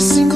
see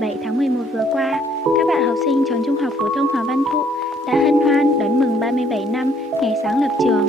17 tháng 11 vừa qua, các bạn học sinh trường Trung học phổ thông Hoàng Văn Thụ đã hân hoan đón mừng 37 năm ngày sáng lập trường.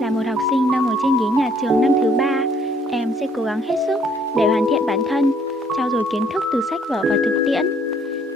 Là một học sinh đang ngồi trên ghế nhà trường năm thứ ba, em sẽ cố gắng hết sức để hoàn thiện bản thân, trao dồi kiến thức từ sách vở và thực tiễn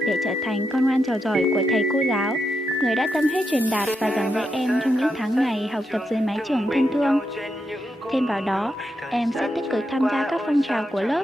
để trở thành con ngoan trò giỏi của thầy cô giáo, người đã tâm huyết truyền đạt và giảng dạy em trong những tháng ngày học tập dưới mái trường thân thương. Thêm vào đó, em sẽ tích cực tham gia các phong trào của lớp,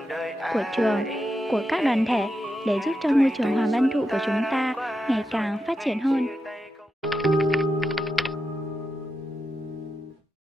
của trường, của các đoàn thể để giúp cho môi trường Hoàng Văn Thụ của chúng ta ngày càng phát triển hơn.